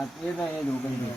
હા એ તો એ જ ઉગી ગઈ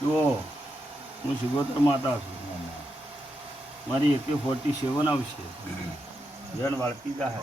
જુઓ હું સિગોતર માતા છું. મારી એકે ફોર્ટી સેવન આવશે. જન વાળકી જાહે.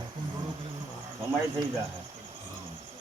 કમાઈ થઈ જાહે.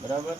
બરાબર?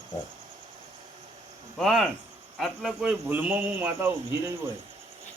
પણ આટલા કોઈ ભૂલમાં હું માતા ઊભી રહી હોય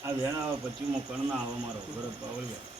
આ વેણ આવે પછી મોકણ ના આવે મારો બરફ પાવડિયા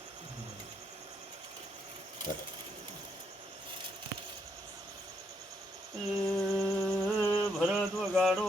ભરત વગાડો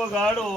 વગાડો.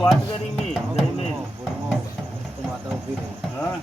વાત કરી મેં જઈને હા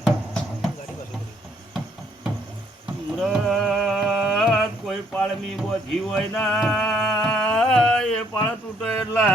મૃત કોઈ પાળમી બોધી હોય ના એ પાળ તૂટે એટલે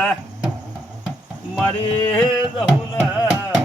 મારી જહું ને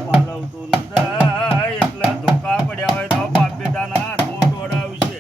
પાલવતું ન જાય એટલે ધોકા પડ્યા હોય તો બાપ બેટાના હાથમાં દોડાવશે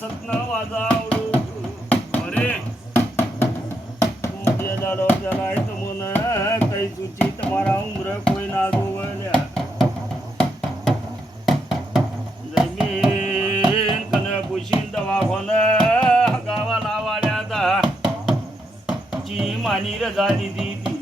સપના પેલા તમને કઈ સૂચી તમારા ઉમર કોઈ ના જોવે લ્યા જમીન કને પૂછીને દવાખાને હગાવા લાવાડ્યા હતા. ચી માની રજા લીધી હતી.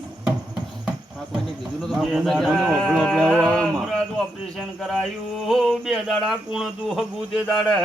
ઓપરેશન કરાયું. બે દાડા કુણ તું હગું તે દાડે.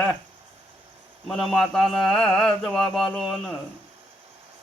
મને માતાના જવાબ આલો ને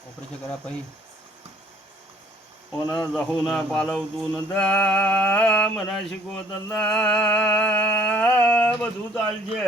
જહું ના પાલવતું ન દા મને શીખો તને બધું ચાલશે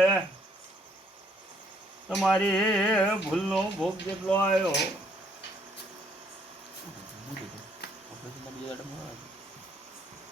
તમારી ભૂલનો ભોગ કેટલો આવ્યો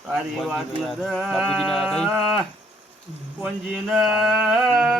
તારી વાત પંજીને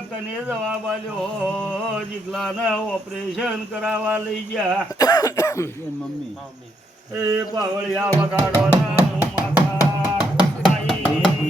કને જવાબ આલ્યો? જીગલાને ઓપરેશન કરાવવા લઈ ગયા. એ પાવળિયા વગાડો ના માતા આઈ.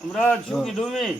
હમણાં શું કીધું મેં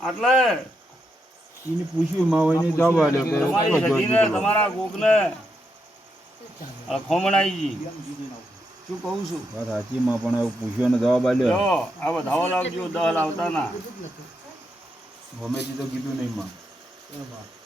આટલે એને પૂછ્યું માવાઈને જવાબ આલ્યો કે તમારી કોકને ખોમણાઈજી. શું કહું છું? વાત સાચીમાં પણ એવું પૂછ્યો ને જવાબ આલ્યો જો આ બધાઓ લાવજો દહ લાવતા ના ગમેથી તો કીધું નહીં માં.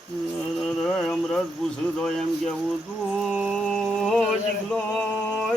અમરત પૂછ્યું તો એમ કેવું તું જીગલો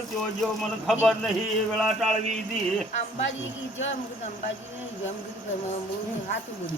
જોજો મને ખબર નહીં વેળા ટાળવી હતી અંબાજી કી જો એમ કીધું અંબાજી ને જેમ કીધું કે હાથું બોલી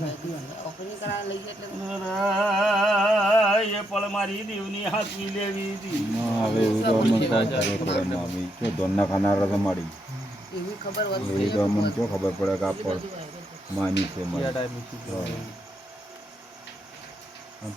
લઈ એટલે એ પળ મારી દીવની હાથવી લેવી હતી હવે એવું પડે જો ધોરના ખાનારા તો મળી એવી ખબર વસ્તુ એ તો અમને ખબર પડે કે આ પણ માની છે હા.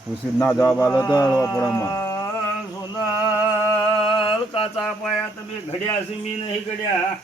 પૂછી ના જવાબ આલો તો આપણામાં સોનાલ કાચા પાયા તમે ઘડ્યા, સીમી નહીં ઘડ્યા.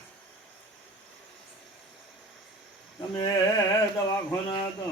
તમે દવાખાના તો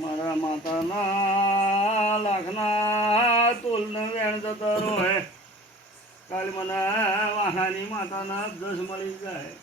મારા માતાના લાખના તોલને વેણ જતો રોહે. કાલ મને વાહાની માતાના દસ મળી જાય.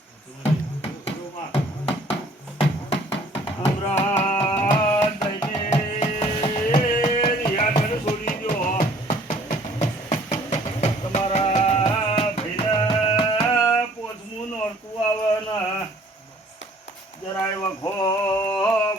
જરાય વખો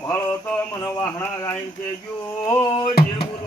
ભાળો તો મને વાહણા ગાઈને કહેજો જે બોલવું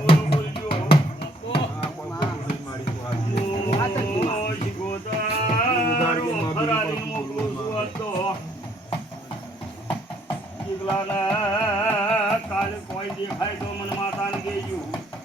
દેખાય તો મને માતાને કહેજો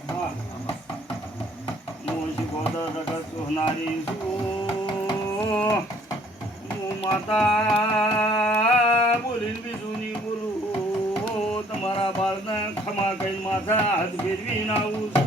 હા હું શીખોતર જગત સોહનારી હું માતા બોલીને બીજું બોલું, તમારા મારા બાળને ખમા કઈ માથા હાથ ફેરવીને આવું છું.